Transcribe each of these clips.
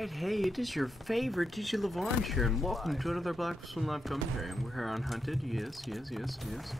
Alright, hey, it is your favorite DJ Lavarn here, and welcome to another Black Swan Live commentary. And we're here on Hunted, yes, yes, yes, yes.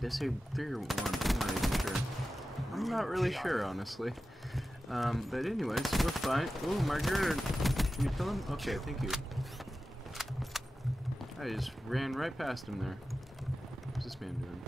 Did I say 3 or 1? I'm not even sure. I'm not really sure, honestly. Um, but anyways, we're fine. Oh, Margaret, can you kill him? Okay, thank you. I just ran right past him there. What's this man doing?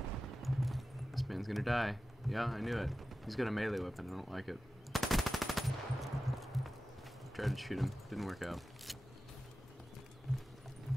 This man's gonna die. Yeah, I knew it. He's got a melee weapon, I don't like it. Tried to shoot him, didn't work out.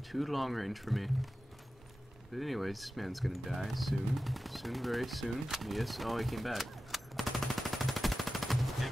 Too long range for me. But anyways, this man's gonna die soon. Soon, very soon. Yes, oh, he came back.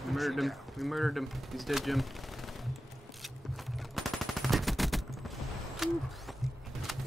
We murdered him. We murdered him. He's dead, Jim.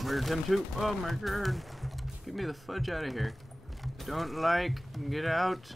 Murdered him too. Oh my god. Get me the fudge out of here. Don't like. Get out.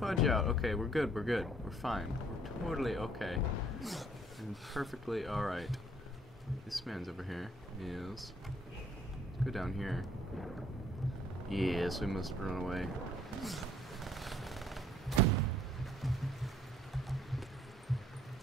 Fudge out. Okay, we're good. We're good. We're fine. We're totally okay. And perfectly alright. This man's over here. Yes. Let's go down here. Yes, we must run away.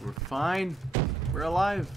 We're fine. We're alive.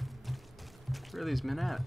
Where are these men at?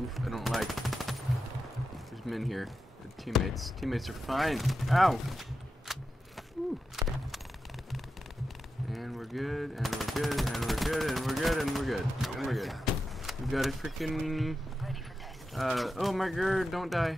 Oof, I don't like. There's men here. They're teammates. Teammates are fine. Ow! Woo. And we're good, and we're good, and we're good, and we're good, and we're good. And we're good. We got a freaking uh, oh my god, don't die.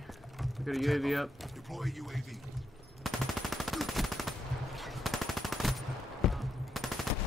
We got a UAV up. Deploy UAV.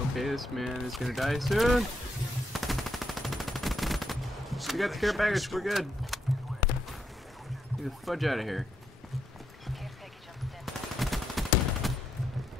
Okay, this man is gonna die soon. We got the care package, we're good. Get the fudge out of here.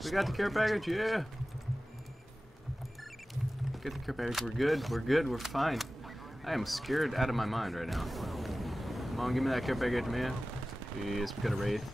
We got the care package, yeah. Get the care package, we're good, we're good, we're fine. I am scared out of my mind right now. Come on, give me that care package, man. Yes, we got a Wraith.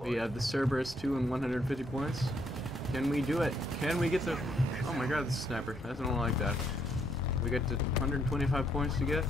We have the Cerberus 2 and 150 points. Can we do it? Can we get the... Oh my god, is sniper. I don't like that. We got to 125 points to get.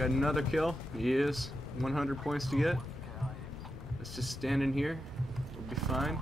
Got another kill. Yes. 100 points to get. Let's just stand in here. We'll be fine.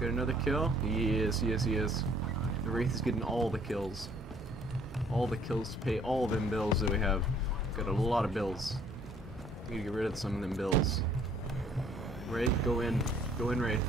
Got another kill. Yes, yes, yes. The Wraith is getting all the kills. All the kills to pay all them bills that we have. Got a lot of bills. We need to get rid of some of them bills. Wraith, go in. Go in, Wraith.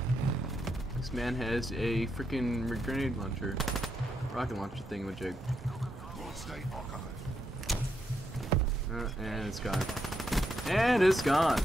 This man has a freaking grenade launcher. Rocket launcher thing with jig. Gold State Archive. Uh, and it's gone. And it's gone.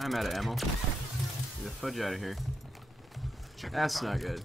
I'm out of ammo. Get the fudge out of here. That's not good.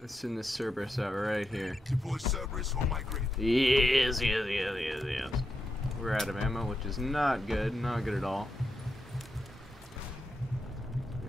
Let's send this Cerberus out right here. Deploy Cerberus on my. Yes, yes, yes, yes, yes. We're out of ammo, which is not good. Not good at all.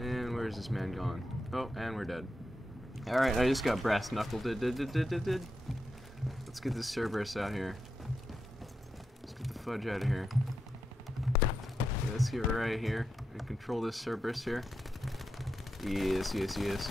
And where's this man gone? Oh, and we're dead. Alright, I just got brass knuckled. Let's get this Cerberus out here. Let's get the fudge out of here. Okay, let's get right here and control this Cerberus here. Yes, yes, yes.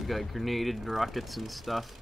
We got grenaded rockets and stuff.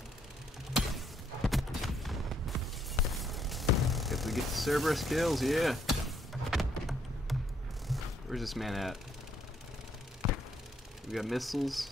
If we get the Cerberus kills, yeah. Where's this man at? We got missiles.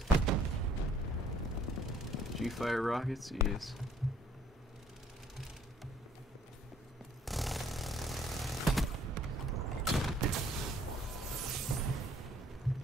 G-fire rockets, yes.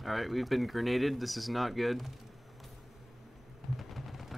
Alright, we've been grenaded. This is not good.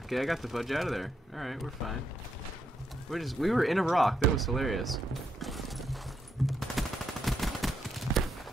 Okay, I got the fudge out of there. Alright, we're fine. We're just we were in a rock. That was hilarious.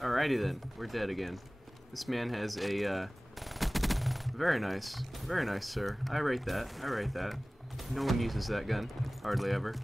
Alrighty then, we're dead again. This man has a uh, very nice, very nice, sir. I rate that. I rate that. No one uses that gun, hardly ever.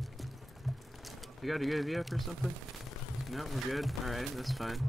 You got a UAV or something? No, we're good. Alright, that's fine.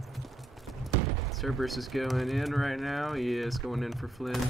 Cerberus is going in right now. He is going in for Flynn.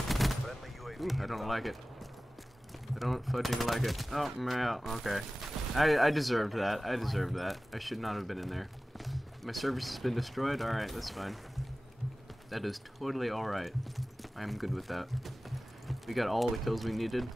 Ooh, I don't like it. I don't fudging like it. Oh, man, okay. I, I deserved that. I deserved that. I should not have been in there. My Cerberus has been destroyed? Alright, that's fine. That is totally alright. I'm good with that. We got all the kills we needed.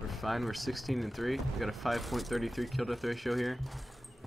We're fine. We're 16 and 3. We got a 5.33 kill death ratio here.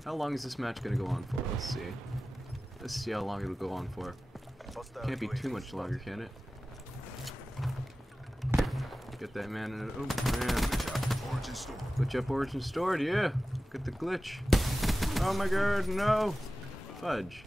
How long is this match going to go on for? Let's see. Let's see how long it'll go on for. Can't be too much longer, can it? Get that man in it. Oh, man. Glitch up. Origin stored, yeah. Get the glitch. Oh my god, no. Fudge.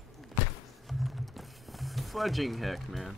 Fudging heck, man.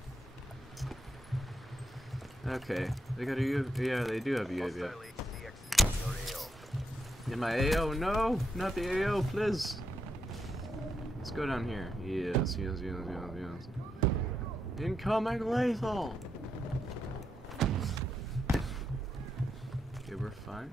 Okay, they got a U. Yeah, they do have a UAV. In my AO, no, not the AO, please. Let's go down here. Yes, yes, yes, yes, yes. Incoming lethal. Okay, we're fine.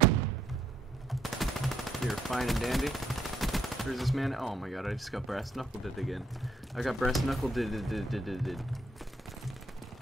We're fine and dandy. This man? Oh my god, I just got brass knuckled it again. I got brass knuckled did did did did did. did.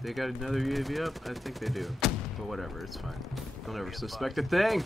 They got another UAV up? I think they do. But whatever, it's fine. They'll never suspect a thing.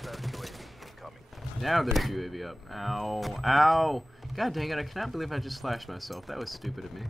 Now there's UAV up. Ow. Ow. God dang it, I cannot believe I just slashed myself. That was stupid of me.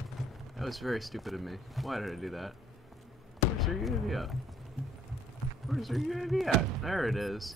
That was very stupid of me. Why did I do that? Where's their UAV up? Where's their UAV at? There it is.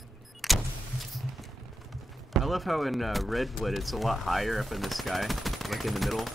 I love how in uh, Redwood it's a lot higher up in the sky, like in the middle.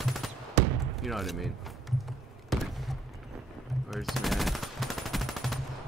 You know what I mean. Where's man?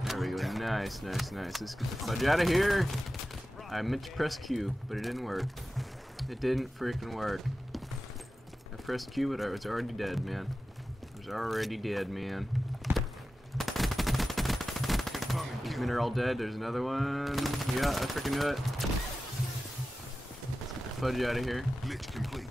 There we go. Nice, nice, nice. Let's get the fudge out of here. I meant to press Q, but it didn't work. It didn't freaking work. I pressed Q, but I was already dead, man. I was already dead, man. These men are all dead. There's another one. Yeah, I freaking knew it. Let's get the fudge out of here. Glitch complete.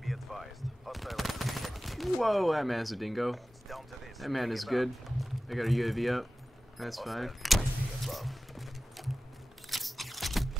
Be advised. Hostile Whoa, that man's a dingo. down to this. That man is good. I got a UAV up. That's fine.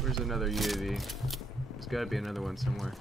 Where's another UAV? There's gotta be another one somewhere.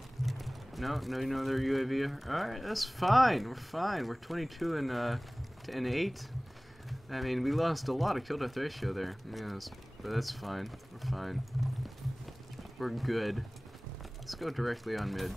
No, no, no other UAV. Alright, that's fine. We're fine. We're 22 and, uh, and 8. I mean, we lost a lot of kill death ratio there. Yes, but that's fine. We're fine. We're good. Let's go directly on mid.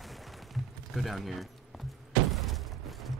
Let's go down here.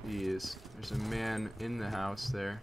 Yes. There's a man in the house there.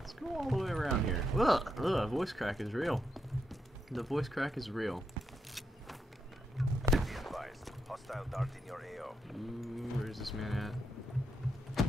Let's go all the way around here. Ugh, ugh, voice crack is real. The voice crack is real. Be advised. Hostile dart in your AO. Ooh, where's this man at?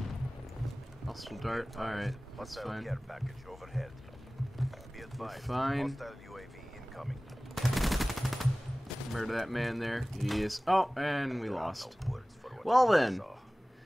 Hostile dart. Alright, that's Hostile fine. care package overhead. Be advised. fine. Hostile UAV. Murder that man there. He is. Oh, and we lost. no words for what Well then. saw.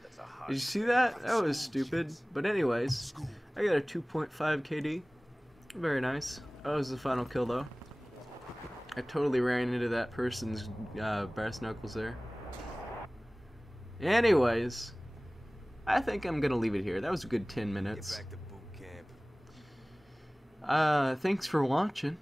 That's a harsh Did you see that? That was stupid. But anyways, I got a 2.5 KD. Very nice. That was the final kill though. I totally ran into that person's uh, brass knuckles there. Anyways, I think I'm gonna leave it here. That was a good 10 minutes. Get back to boot camp. Uh, thanks for watching.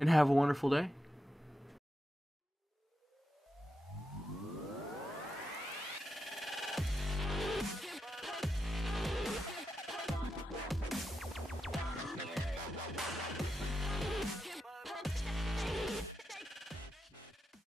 And have a wonderful day.